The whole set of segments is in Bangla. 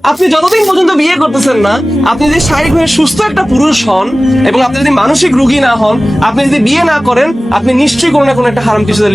আপনি যতদিন পর্যন্ত বিয়ে করতেছেন না, আপনি যদি শারীরিকভাবে সুস্থ একটা পুরুষ হন এবং আপনি যদি মানসিক রোগী না হন, আপনি যদি বিয়ে না করেন, আপনি নিশ্চয়ই কোনো না কোনো একটা হারাম কিছুতে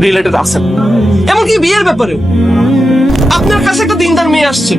রিলেটেড আছেন। এমনকি বিয়ের ব্যাপারেও। আপনার কাছে একটা দিনদার মেয়ে আসছে।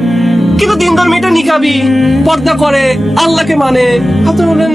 কিন্তু দিনদার মেয়েটা নিকাবি, পর্দা করে, আল্লাহকে মানে। আপনি বলেন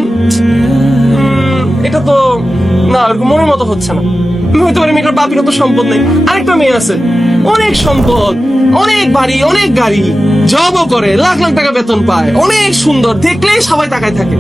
এটা তো না মনের মতো হচ্ছে না। আমি হয়তো মেয়েটার বাপির তো সম্পদ নেই। আরেকটা মেয়ে আছে। অনেক সম্পদ, অনেক বাড়ি, অনেক গাড়ি, জবও করে, লাখ লাখ টাকা বেতন পায়, অনেক সুন্দর, দেখলেই সবাই তাকায় থাকে।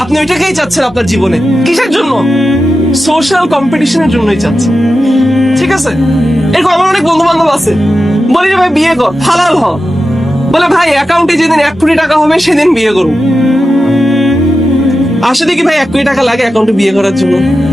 আপনি ওইটাকেই চাচ্ছেন আপনার জীবনে। কিসের জন্য? সোশ্যাল কম্পিটিশনের জন্যই চাচ্ছে। ঠিক আছে? এরকম আমার অনেক বন্ধু বান্ধব আছে। বলি যে, ভাই, বিয়ে কর, হালাল হ। বলে, ভাই অ্যাকাউন্টে যেদিন এক কোটি টাকা হবে, সেদিন বিয়ে করুন। আসলে কি ভাই, এক কোটি টাকা লাগে অ্যাকাউন্টে বিয়ে করার জন্য।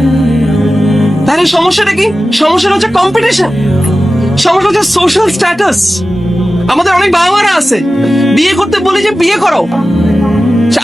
তাহলে সমস্যাটা কি? সমস্যাটা হচ্ছে কম্পিটিশন সোশ্যাল স্ট্যাটাস আমাদের অনেক বাবা মারা আছে। বিয়ে করতে যে বিয়ে করো।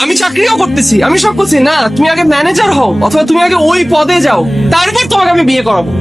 আমি চাকরিও করতেছি, আমি সব করছি। না, তুমি আগে ম্যানেজার হও, অথবা তুমি আগে ওই পদে যাও। তারপর তোমাকে আমি বিয়ে করাবো।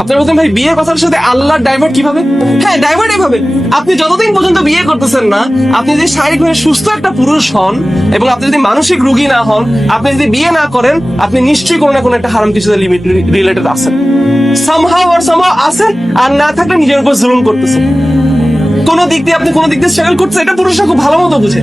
আপনার বলতেন ভাই, বিয়ের কথার সাথে আল্লাহর ডাইভার্ট কীভাবে? হ্যাঁ ডাইভার্ট এভাবে। আপনি যতদিন পর্যন্ত বিয়ে করতেছেন না, আপনি যদি শারীরিকভাবে সুস্থ একটা পুরুষ হন, এবং আপনি যদি মানসিক রোগী না হন, আপনি যদি বিয়ে না করেন, আপনি নিশ্চয়ই কোনো না কোনো একটা হারাম কিছুতে লিমিট রিলেটেড আছেন। সামহাও আর সামহাও আর না থাকলে নিজের উপর জুলুম দিক দিয়ে আপনি দিক দিয়ে স্ট্রাগল এটা পুরুষরা খুব ভালো মতো বুঝে।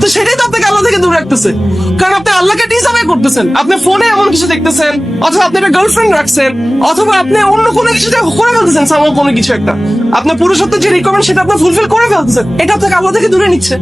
তো সেটাই তো আপনাকে আল্লাহ থেকে দূরে রাখতেছে। কারণ আপনি আল্লাহকে করতেছেন। আপনি ফোনে এমন কিছু দেখতেছেন, অথবা আপনি একটা গার্লফ্রেন্ড রাখছেন, অথবা আপনি অন্য কোনো কিছু করে ফেলতেছেন সামনে কোনো কিছু একটা। আপনার পুরুষত্ব যে রিকমেন্ড সেটা আপনি ফুলফিল করে ফেলতেছেন, এটা আপনাকে আল্লাহ থেকে দূরে নিচ্ছে।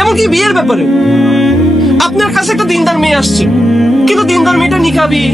এমনকি বিয়ের ব্যাপারে। আপনার কাছে একটা দিনদার মেয়ে আসছে। কিন্তু দিনদার মেয়েটা নিকাবি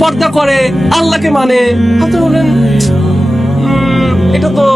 পর্দা করে, আল্লাহকে মানে। আপনি বলেন এটা তো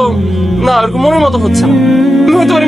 না ওরকম মনের মতো হচ্ছে না।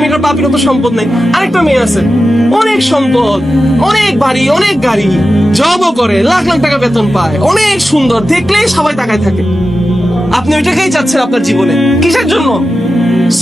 মেয়েটার বাপির তো সম্পদ আরেকটা মেয়ে আছে, অনেক সম্পদ, অনেক বাড়ি, অনেক গাড়ি, জবও করে, লাখ লাখ টাকা বেতন পায়, অনেক সুন্দর, দেখলেই সবাই তাকায় থাকে। আপনি ওইটাকেই চাচ্ছেন আপনার জীবনে। কিসের জন্য?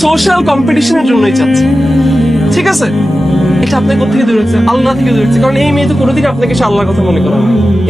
সোশ্যাল কম্পিটিশনের জন্যই চাচ্ছেন। ঠিক আছে? এটা আপনাকে কোথা দূরে রাখছে আল্লাহ থেকে রাখছে কারণ এই মেয়ে তো কোনোদিন আপনাকে সে আল্লাহর কথা মনে করে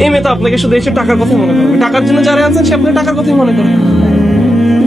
এই মেয়ে তো আপনাকে শুধু এসে টাকার কথা মনে করবে। টাকার জন্য যারা আছেন, সে আপনার টাকার কথাই মনে করে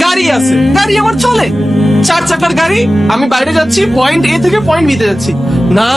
গাড়ি আছে। গাড়ি আমার চলে। চার চাকার গাড়ি। আমি বাইরে যাচ্ছি পয়েন্ট এ থেকে পয়েন্ট বিতে যাচ্ছি। না,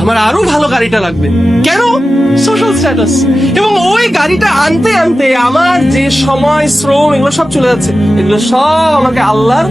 আমার আরও ভালো গাড়িটা লাগবে। কেন? সোশ্যাল স্ট্যাটাস এবং ওই গাড়িটা আনতে আনতে আমার যে সময়, শ্রম, এগুলো সব চলে যাচ্ছে। এগুলো সব আমাকে আল্লাহর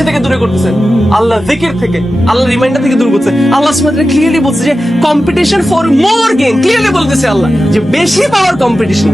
কিসে থেকে দূরে করতেছে। আল্লাহ জিকির থেকে, আল্লাহ রিমাইন্ডার থেকে দূর করছে আল্লাহ সুবহানাহু ক্লিয়ারলি বলছে যে competition for more game clearly বলতেছে আল্লাহ যে, বেশি পাওয়ার কম্পিটিশন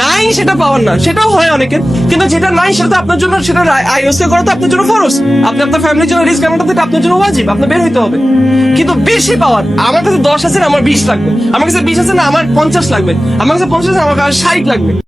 নাই সেটা পাওয়ার না, সেটাও হয় অনেকের, কিন্তু যেটা নাই সেটা আপনার জন্য, সেটা আইওসে করা তো আপনার জন্য ফরজ। আপনি আপনার ফ্যামিলির জন্য রিস্ক তো এটা আপনার জন্য ওয়াজিব আপনার বের হইতে হবে। কিন্তু বেশি পাওয়ার, আমার কাছে দশ আছে আমার বিশ লাগবে। আমার কাছে বিশ আছে না, আমার পঞ্চাশ লাগবে। আমার কাছে পঞ্চাশ আছে আমার কাছে ষাট লাগবে।